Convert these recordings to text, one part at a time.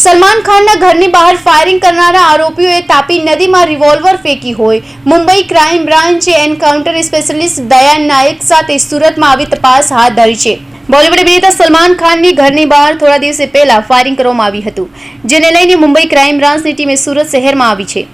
સલમાન ખાનના ઘરની બહાર ફાયરિંગ કરનારા આરોપીઓએ તાપી નદીમાં રિવોલ્વર ફેંકી હોય. મુંબઈ ક્રાઇમ બ્રાન્ચે એન્કાઉન્ટર સ્પેશિયલિસ્ટ દયા નાયક સાથે સુરતમાં આવી તપાસ હાથ ધરી છે. બોલિવૂડ અભિનેતા સલમાન ખાનની ઘરની બહાર થોડા દિવસે પહેલા ફાયરિંગ કરવામાં આવી હતું, જેને લઈને મુંબઈ ક્રાઇમ બ્રાન્ચની ટીમે સુરત શહેરમાં આવી છે.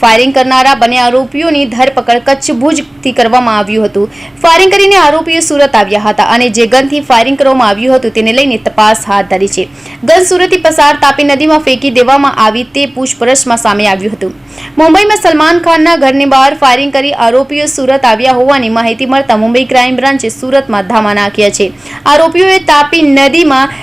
ફાયરિંગ કરનારા બંને આરોપીઓની ધરપકડ કચ્છ ભુજથી કરવામાં આવ્યું હતું. ફાયરિંગ કરીને આરોપીઓ સુરત આવ્યા હતા અને જે ગનથી ફાયરિંગ કરવામાં આવ્યું હતું તેને લઈને તપાસ હાથ ધરી છે. ગન સુરતથી પસાર તાપી નદીમાં ફેંકી દેવામાં આવી તે પૂછપરછમાં સામે આવ્યું હતું. મુંબઈમાં સલમાન ખાનના ઘરની બહાર ફાયરિંગ કરી આરોપીઓ સુરત આવ્યા હોવાની માહિતી મળતા મુંબઈ ક્રાઇમ બ્રાન્ચે સુરતમાં ધામા નાખ્યા છે. આરોપીઓએ તાપી નદીમાં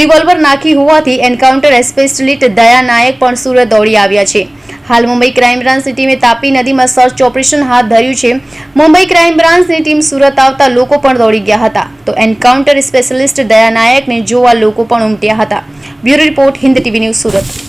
રિવોલ્વર નાખી હોવાથી એન્કાઉન્ટર સ્પેશિયલિસ્ટ દયા નાયક પણ સુરત દોડી આવ્યા છે. હાલ મુંબઈ ક્રાઇમ બ્રાન્ચની ટીમે તાપી નદીમાં સર્ચ ઓપરેશન હાથ ધર્યું છે. મુંબઈ ક્રાઇમ બ્રાન્ચની ટીમ સુરત આવતા લોકો પણ દોડી ગયા હતા. તો એન્કાઉન્ટર સ્પેશિયલિસ્ટ દયા નાયકને જોવા લોકો પણ ઉમટ્યા હતા. Bureau report Hind TV news Surat.